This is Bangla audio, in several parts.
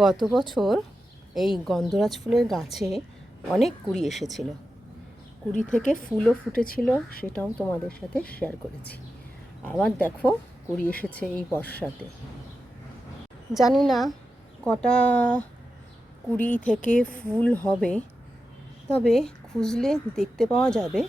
গত বছর এই গন্ধরাজ ফুলের গাছে অনেক কুড়ি এসেছিল। কুড়ি থেকে ফুলও ফুটেছিল, সেটাও তোমাদের সাথে শেয়ার করেছি। আবার দেখো, কুড়ি এসেছে এই বর্ষাতে। জানি না, কটা কুড়ি থেকে ফুল হবে, তবে খুঁজলে দেখতে পাওয়া যাবে,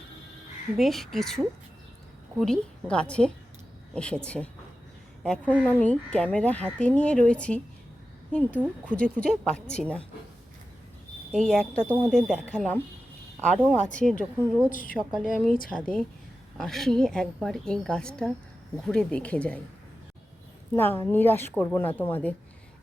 বেশ কিছু কুড়ি গাছে এসেছে। এখন আমি ক্যামেরা হাতে নিয়ে রয়েছি কিন্তু খুঁজে খুঁজে পাচ্ছি না। এই একটা তোমাদের দেখালাম। আরও আছে, যখন রোজ সকালে আমি ছাদে আসি, একবার এই গাছটা ঘুরে দেখে যাই। না, নিরাশ করব না তোমাদের।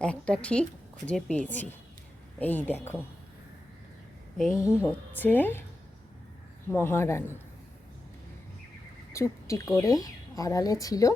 একটা ঠিক খুঁজে পেয়েছি। এই দেখো। এই হচ্ছে মহারানী। চুপটি করে আড়ালে ছিল।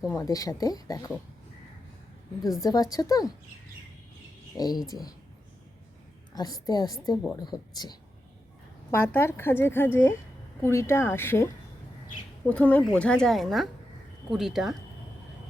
তোমাদের সাথে দেখো। বুঝতে পারছ তো? এই যে, আস্তে আস্তে বড় হচ্ছে। পাতার খাজে খাজে কুড়িটা আসে। প্রথমে বোঝা যায় না কুড়িটা।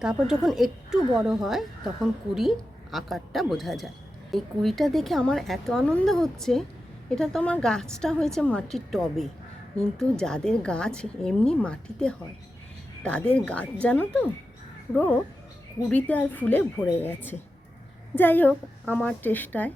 তারপর যখন একটু বড় হয়, তখন কুড়ি আকারটা বোঝা যায়। এই কুড়িটা দেখে আমার এত আনন্দ হচ্ছে, এটা তো আমার গাছটা হয়েছে মাটির টবে। কিন্তু যাদের গাছ এমনি মাটিতে হয়, তাদের গাছ জানো তো? পুরো কুড়িতে আর ফুলে ভরে গেছে। যাই হোক, আমার চেষ্টায়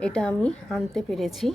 এটা আমি আনতে পেরেছি।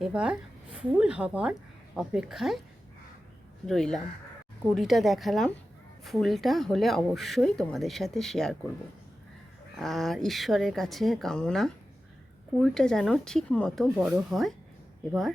এবার ফুল হবার অপেক্ষায় রইলাম। কুড়িটা দেখালাম। ফুলটা হলে অবশ্যই তোমাদের সাথে শেয়ার করব। আর ঈশ্বরের কাছে কামনা, কুড়িটা যেন ঠিক মতো বড় হয়, এবার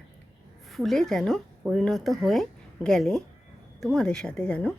ফুলে যেন পরিণত হয়ে গেলে তোমাদের সাথে যেন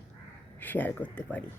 শেয়ার করতে পারি।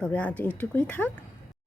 তবে আজ এইটুকুই থাক।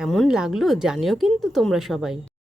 এমন লাগল জানিও কিন্তু তোমরা সবাই।